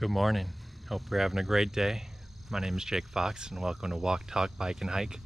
Good morning. Hope you're having a great day. My name is Jake Fox and welcome to Walk, Talk, Bike, and Hike.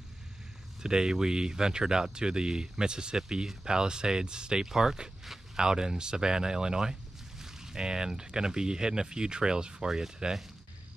Today we ventured out to the Mississippi Palisades State Park out in Savanna, Illinois and gonna be hitting a few trails for you today.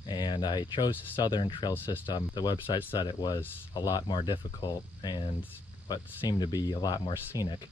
And I chose the Southern Trail System. The website said it was a lot more difficult and what seemed to be a lot more scenic.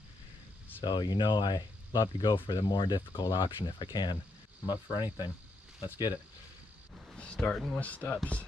So you know I love to go for the more difficult option if I can. I'm up for anything. Let's get it. Starting with steps.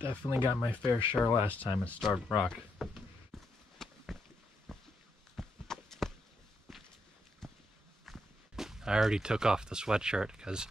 Definitely got my fair share last time at Starved Rock. I already took off the sweatshirt because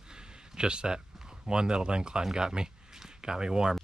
just that one little incline got me got me warm.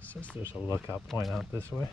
Since there's a lookout point out this way.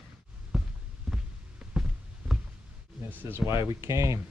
This is why we came.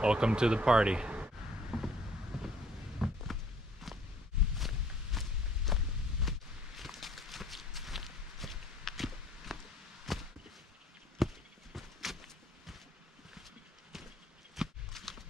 Welcome to the party.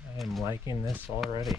I am liking this already.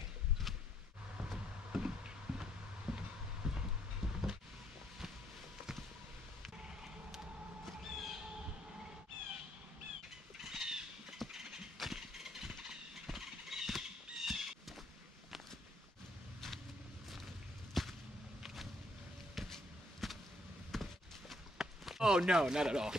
Oh no, not at all.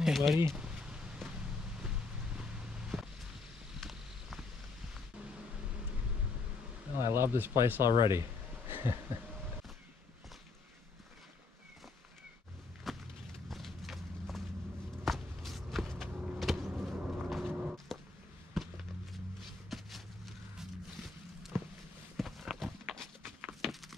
Hey, buddy. I love this place already.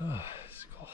Oh, it's cool.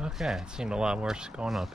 Okay, it seemed a lot worse going up.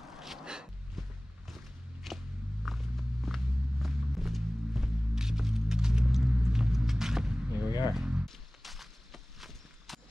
Here we are.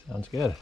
Sounds good.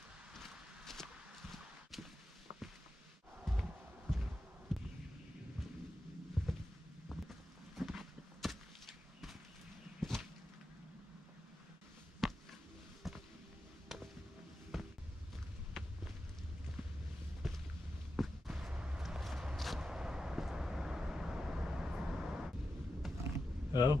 Oh.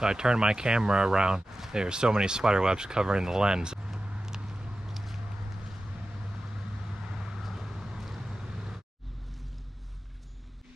So I turned my camera around. There are so many spider webs covering the lens.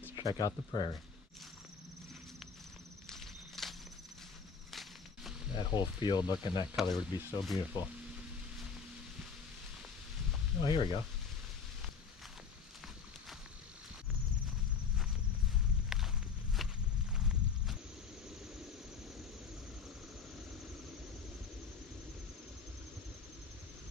Let's check out the prairie. That whole field looking that color would be so beautiful. Oh, here we go.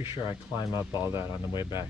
Pretty sure I climb up all that on the way back.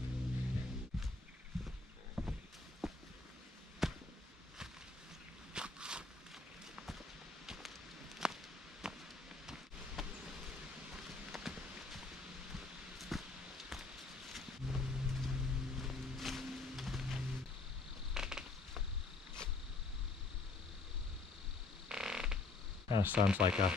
Kind of sounds like a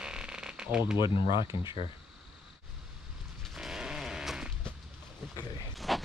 old wooden rocking chair. Okay.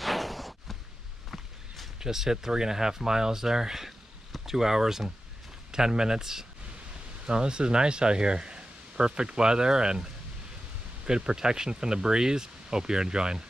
Just hit three and a half miles there. Two hours and 10 minutes. Oh, this is nice out here. Perfect weather and good protection from the breeze. Hope you're enjoying.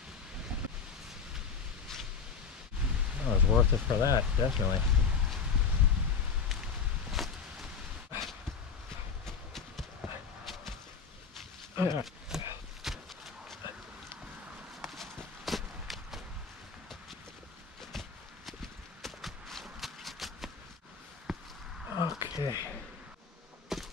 Oh, it's worth it for that, definitely.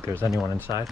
Think there's anyone inside?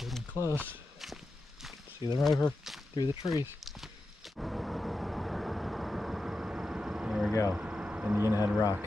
Getting close. See the river through the trees. There we go. Indian Head Rock.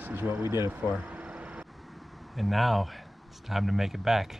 This is what we did it for. And now it's time to make it back.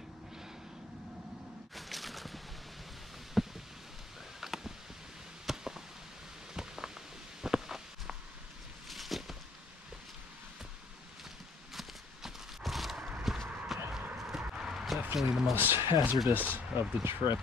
Definitely the most hazardous of the trip.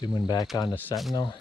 Zooming back onto Sentinel.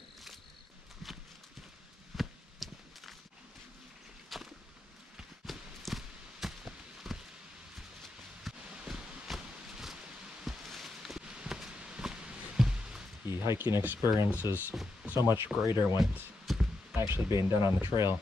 The hiking experience is so much greater when it's actually being done on the trail.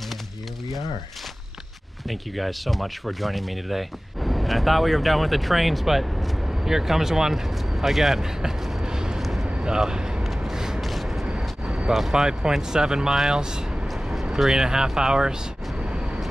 And here we are. Thank you guys so much for joining me today. And I thought we were done with the trains, but here comes one again. so, about 5.7 miles, three and a half hours.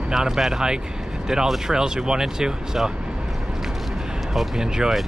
Not a bad hike. Did all the trails we wanted to, so hope you enjoyed.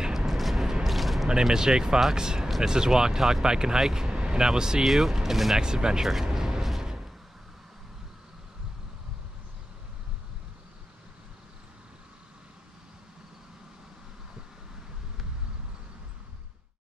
My name is Jake Fox. This is Walk, Talk, Bike, and Hike, and I will see you in the next adventure.